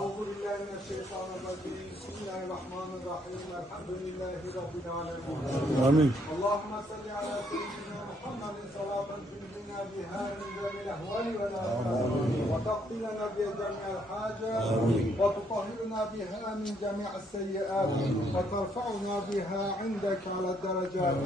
Euzu billahi. Bismillahirrahmanirrahim. Elhamdülillahi rabbil alamin. Amin. Allahumme salli ala seyyidina Muhammed وتقضي لنا بها جميع الحاجات وتطهرنا بها من جميع السيئات وترفعنا بها عندك على الدرجات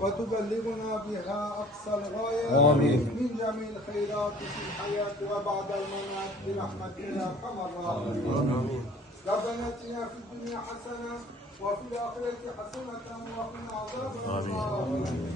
وتبلغنا بها أقصى الغايات. من جميع الخيرات في الحياة وبعد الممات برحمتك يا أرحم الراحمين ربنا اتنا في الدنيا حسنة وفي الآخرة حسنة وقنا عذاب النار.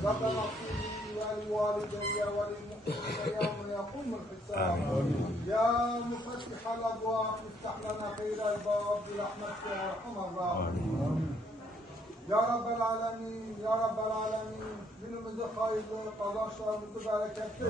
ربنا اغفر لي ولوالدي وللمؤمنين. يوم تقوم الحساب يا مفتح الأبواب افتح لنا خير الباب برحمتك يا أرحم الراحمين. يا رب العالمين يا رب العالمين. Günümüzü hayırlı, kazançlarımızı bereketli,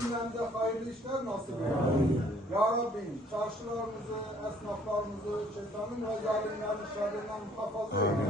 cümlemde hayırlı işler nasip eyle. Ya Rabbim, çarşılarımızı, esnaflarımızı, şeytanın ve zalimlerin şerrinden muhafaza eyle.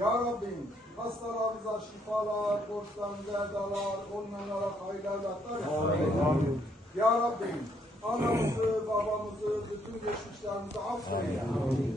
Ya Rabbim, hastalarımıza şifalar, borçlarımıza edalar, olmayanlara hayırlı evlatlar eyle. Ya Rabbim, anamızı, babamızı, bütün geçmişlerimizi affeyle.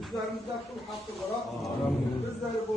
Üzerimizde kul hakkı bırakma. Bizleri ve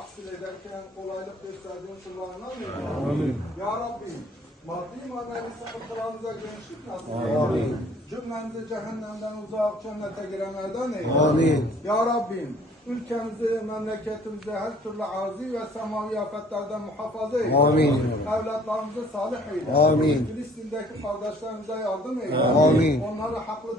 tahsil ederken kolaylık gösterdiğin kullarına ver. Ya Rabbim, maddi manevi sıkıntılarımıza genişlik nasip eyle. Cümlemizi cehennemden uzak cennete girenlerden eyle. Amin. Ya Rabbim, ülkemizi, memleketimizi her türlü arzi ve semavi afetlerden muhafaza eyle. Amin. Evlatlarımızı salih eyle. Amin. Filistin'deki kardeşlerimize yardım eyle. Amin. Onları haklı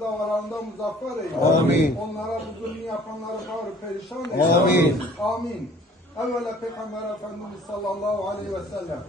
davalarında muzaffer eyle. Amin. Onlara bu zulmü yapanları bağır perişan eyle. Amin. Amin. Evvela Peygamber Efendimiz sallallahu aleyhi ve sellem.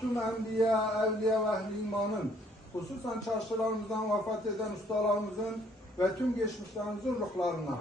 Tüm enbiya, evliya ve ehli imanın, hususen çarşılarımızdan vefat eden ustalarımızın ve tüm geçmişlerimizin ruhlarına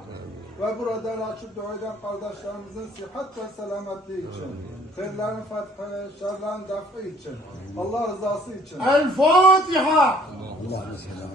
ve burada açıp dua eden kardeşlerimizin sıhhat ve selametliği için, hayırların fethı, şerlerin defı için, Allah rızası için. El Fatiha! Allah'ım selam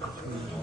Thank.